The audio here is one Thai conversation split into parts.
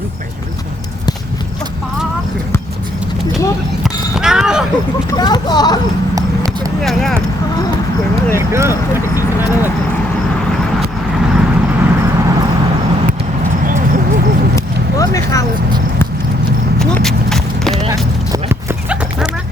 เก้าสองเป็นอย่างอะสวยมากเลยเด้อเป็นที่ชนะเลิศ โอ้ยไม่เข่าปุ๊บมามา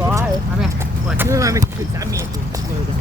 บอยเอาไหมก่อนชื่อมาเป็นสิบสามเมตรเร็วจัง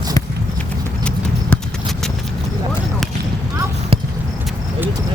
เฮ้ยถูกไหม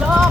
เลิก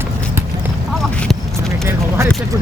ทำไมเเขาเซ็นคุณ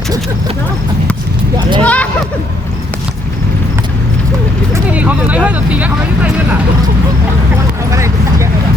ไม่ดีเขาตรงไหนเพื่อนจะตีกันเขาไม่ได้เงินอะเอาอะไรเป็นแก้วแบบ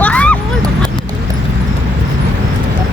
ว้าว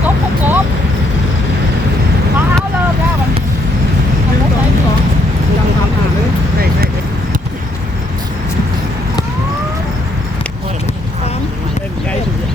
กบกบกบมาเอาเลิกแล้วมันมันไม่ได้หรอ จังทำอ่านเลยใช่ใช่เป็นใหญ่สุดเลย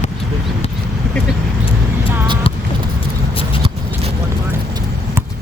บอลมา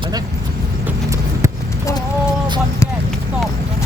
แล้วนะ โอ้บอลแก่สอบกันน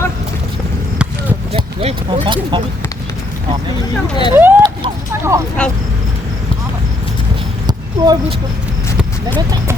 ะ เฮ้ยของของของออกเนี่ยเอาโอ้ยแล้วไม่แตะถ้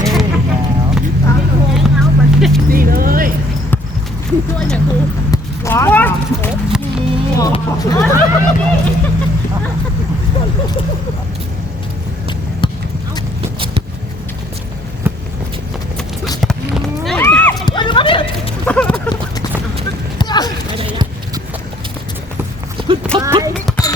าเป็นคำถามก่อนมาก่อน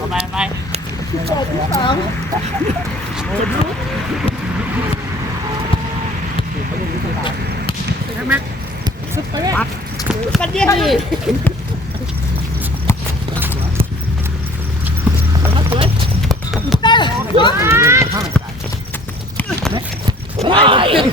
ไปไปไปนั่งก็ลงกับเจ้าโอ้พี่เป็นตั้งทำดีไป แล้วผู้อยากจะป้าโอ้ยยี่สองสิบหกอุ้ยสามหกเอาไปดีเลย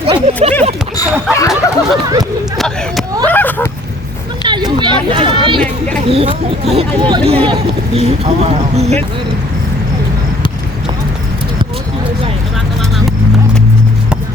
ช่วยเนี่ยครู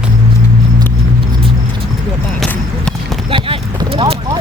ว้าวกันเยี่ยมมันได้อยู่ยังไงเอามา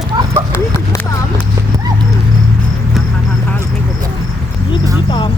ยี่สิบสาม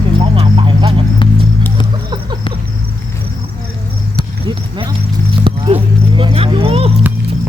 เป็นร้านหนาไต่บ้างเนี่ยยึด ไหม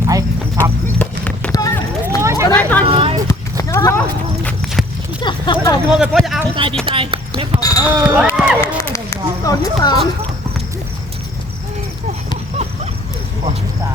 ไอ้ทำจะได้ตอนนี้สองคนกับพ่อจะเอาตายดีตายไม่เขาตอนที่สาม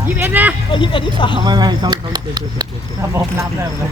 ยี่สิบเอ็ดนะยี่สิบเอ็ดที่สามทำไมไม่ต้องต้องเจ็บเจ็บเจ็บเจ็บระบบน้ำได้เลย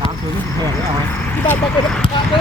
สามตัวนี่แพงเลยเอาไหมที่บ้านไปไปไปไปไป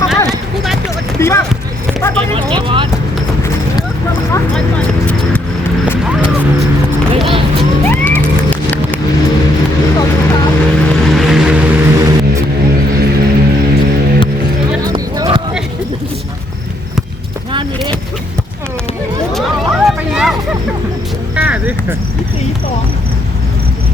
ไปกูมาจุดดีมากไปไปไปเกวอนงานอยู่ดิไป แล้วแค่ดิสี่สอง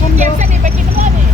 คุณเย็นสนิทไปกินน้ำมันนี่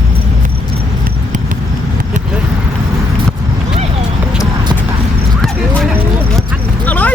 เอาเลย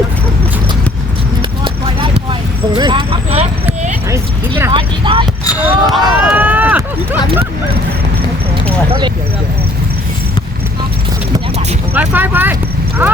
ส่งเลย ไอ้ยิงกันนะดีไปไปไปอะ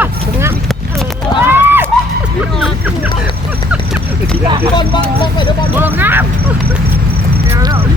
บอลบอลบอลไปเดี๋ยวบอลบอลน้เดี๋ยวแล้วนี่เท่า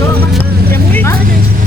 Hindi, tayo